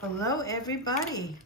Hello, everybody.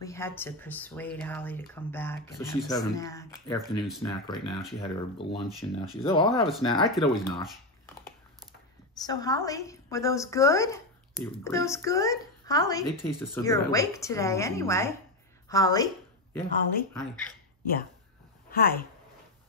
We had to persuade Holly to come back and So have she's having snack. afternoon snack right now. She had her lunch and now she's, oh, I'll have a snack. I could always nosh. So, Holly, were those good? They were great. Were those good? Holly, They tasted so good. you're good. I awake today anyway. Holly? Yeah. Holly? Hi. Yeah. Hi.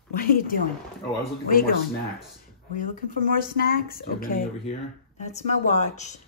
What are you doing? Oh, I was looking Where for more going? snacks. Were you looking for more snacks? Do you have any Okay. over here? That's my watch.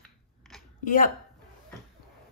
Yep.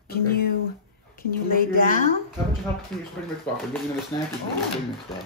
Can Okay. you can you lay down? How about you help in your spring mix box? I'll give you another snack. You oh. spring mix box.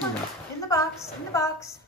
Come on. In the box. In the box.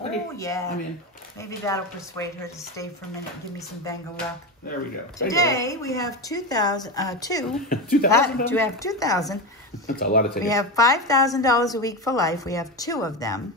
Oh yeah. In. Maybe that'll persuade her to stay for a minute and give me some Bengal luck. There we go. Today we have 2,000, uh, two. 2,000 uh, We have 2,000. That's a lot of tickets. We have $5,000 a week for life. We have two of them.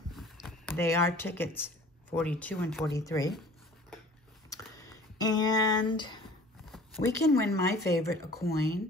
They are tickets 42 and 43. And we can win my favorite, a coin,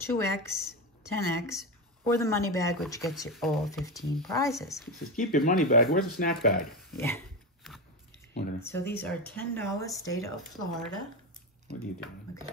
2X, 10X, or the money bag, which gets you all 15 prizes. It says, keep your money bag. Where's the snack bag? Yeah. So these are $10 state of Florida. what are you doing? Okay.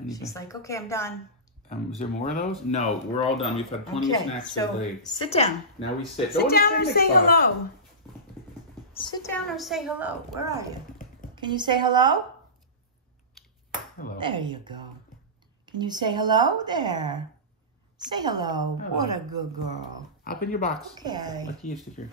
Anything? She's like, okay, I'm done. Um, is there more of those? No, we're all done. We've had plenty of Okay, snacks so today. sit down. Now we sit. Sit Oh, down or say hello. Sit down or say hello. Where are you? Can you say hello? Hello. There you go. Can you say hello? There. Say hello. Hello. What a good girl. Up in your box. Okay. Like you used to here.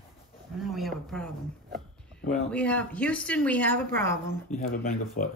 Now we have a problem. Well, We have, Houston, we have a problem. you have a Bengal foot.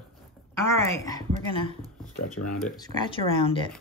All right, we're gonna Scratch around it. scratch around it.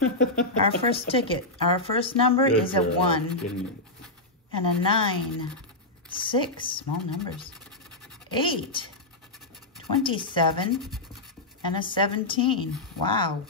Our first ticket, our first number Good is a one and a nine, six, small numbers, eight, 27, and a 17. Wow.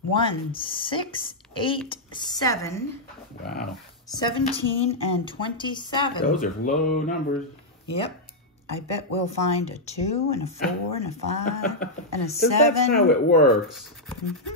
One, six, eight, seven, Wow. 17, and 27. Those are low numbers. Yep. I bet we'll find a two and a four and a five and a seven. That's how it works. Mm-hmm.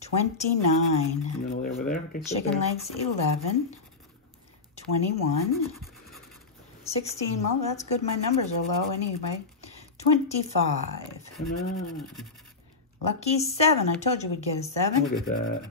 29. You gonna lay over there? Okay, Chicken there. legs 11. 21. 16. Mm. Well, that's good. My numbers are low anyway. 25. Come on. Lucky 7. I told you we'd get a 7. Look at that.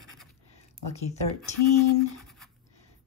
Lucky 13.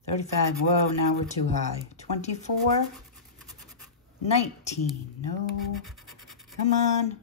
35. Whoa, now we're too high. 24. 19. No. Come on.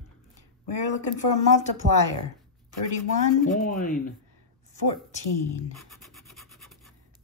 We're looking for a multiplier. 31. Coin. 14.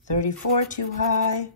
34 too high.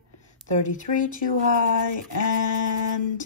33 too high. And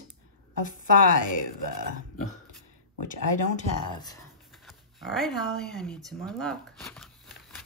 a 5, Ugh. which I don't have. All right, Holly, I need some more luck.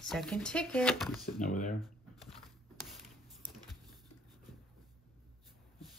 Second ticket. He's sitting over there.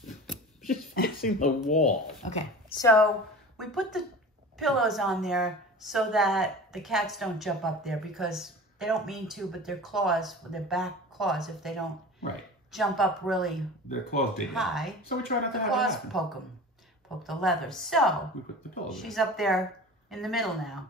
Just fixing the wall. Okay, so we put the pillows on there so that the cats don't jump up there because they don't mean to, but their claws, their back claws, if they don't Right. jump up really Their claws dig in. high, So we try not to have it claws happen. poke them, poke the leather. So We put the pillows she's up there in the middle now.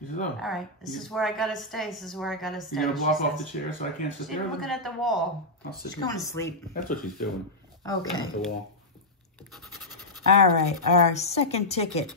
He says, oh, All right, this is where I gotta stay. This is where I gotta stay. you're going to block off the chair so I can't sit She's there? looking at the wall. She's going to sleep. That's what she's doing. Okay. at the wall. All right, our second ticket,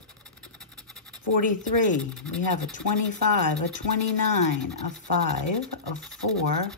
43. We have a 25, a 29, a 5, a 4,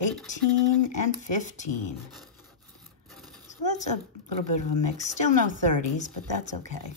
18, and 15. So that's a little bit of a mix. Still no 30s, but that's okay.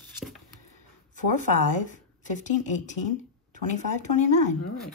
4, 5, 15, 18, 25, 29. All right.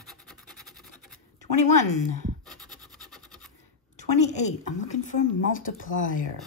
21. 28. I'm looking for a multiplier.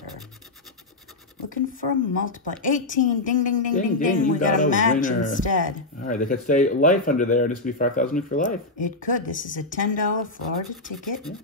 Looking for a multiplier. 18. Ding, ding, ding, ding, Ding, ding. We got, got a a match winner. instead. All right, they could say life under there and this would be 5000 for life. It could. This is a $10 Florida ticket. Yeah.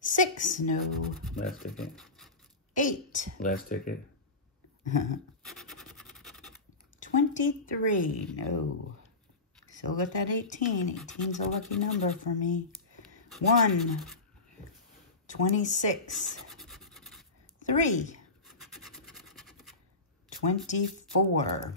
Six. No. Last ticket. Eight. Last ticket. 23. No. Still got that 18. 18's a lucky number for me. One. 26. Three. 24.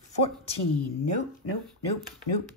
14. Nope, nope, nope, nope.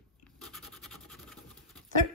Thir-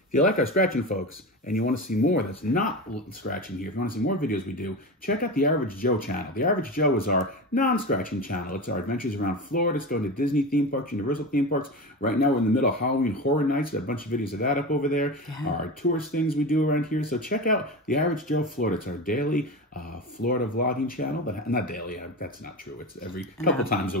If you like our scratching, folks, and you want to see more that's not scratching here, if you want to see more videos we do, check out the Average Joe channel. The Average Joe is our non-scratching channel. It's our adventures around Florida, it's going to Disney theme parks, Universal theme parks. Right now we're in the middle of Halloween Horror Nights. Got a bunch of videos of that up over there. Our tourist things we do around here. So check out the Average Joe Florida. It's our daily uh, Florida vlogging channel. But not daily. uh, That's not true. It's every couple times a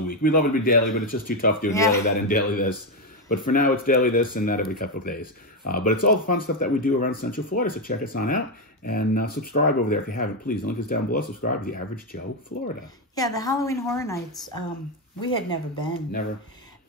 week. We love it to be daily, but it's just too tough doing Yeah. daily that and daily this. But for now, it's daily this and that every couple of days. Uh, but it's all the fun stuff that we do around Central Florida. So check us on out and uh, subscribe over there if you haven't. Please, the link is down below. Subscribe to the Average Joe Florida. Yeah, the Halloween Horror Nights, um, we had never been. Never.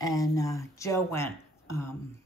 And uh, Joe went. Um,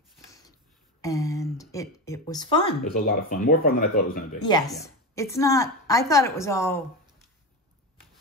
and it, it was fun. It was a lot of fun. More fun than I thought it was going to be. Yes. It's not, I thought it was all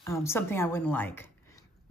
um, something I wouldn't like.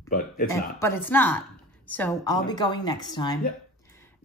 But it's And- not. But it's not. So I'll be going next time. Yeah.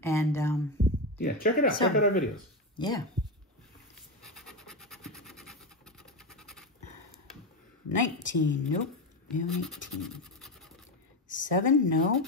And um, Yeah. Check it out. So- check out our videos. yeah. 19, nope. No, 18. 7, no.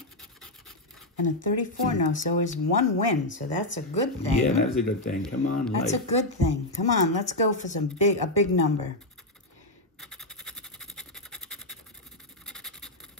And a 34, no. So is one win. So that's a good thing. Yeah, that's a good thing. Come on, That's a good thing. Come on, let's go for some big a big number.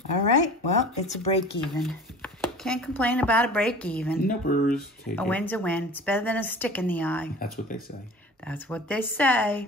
All right, well, it's a break even. Can't complain about a break even. Nopers. Take A it. win's a win. It's better than a stick in the eye. That's what they say. That's what they say.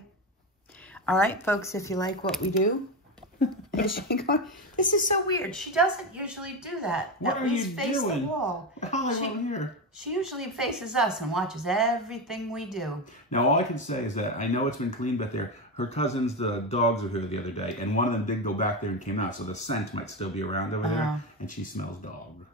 All right, folks, if you like what we do, is she going? This is so weird. She doesn't usually do that. What At are least you face doing? the wall. She- here. She usually faces us and watches everything we do. Now, all I can say is that I know it's been cleaned, but there, her cousins, the dogs, were here the other day, and one of them did go back there and came out, so the scent might still be around over there, Uh-huh. and she smells dog.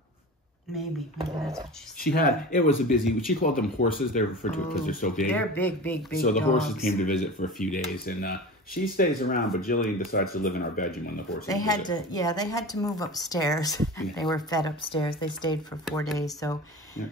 Maybe. Maybe that's what she's She had, it was a busy, she called them horses, they're referred to it because they're so big. They're big, big, big so the horses came to visit for a few days, and uh, she stays around, but Jillian decides to live in our bedroom when the horses They had visit. to, yeah, they had to move upstairs. they were fed upstairs. They stayed for four days, so Yeah.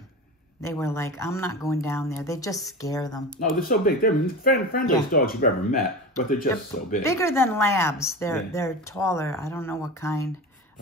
they were like, "I'm not going down there." They just scare them. No, they're so big. They're friend, friendliest Yeah. dogs you've ever met, but they're just so big. Bigger than labs. They're Yeah. they're taller. I don't know what kind,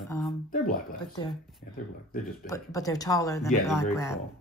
um, They're black labs. but they're yeah, they're black. They're just big. but but they're taller than yeah, a they're black very lab. tall.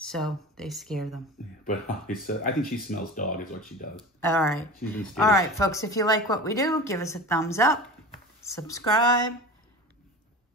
So they scare them. But Holly said, I think she smells dog is what she does. All right. She's been All right, folks, if you like what we do, give us a thumbs up, subscribe,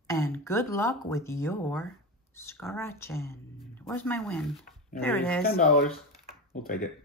and good luck with your scratching. Where's my win? There it is. Ten dollars. We'll take it.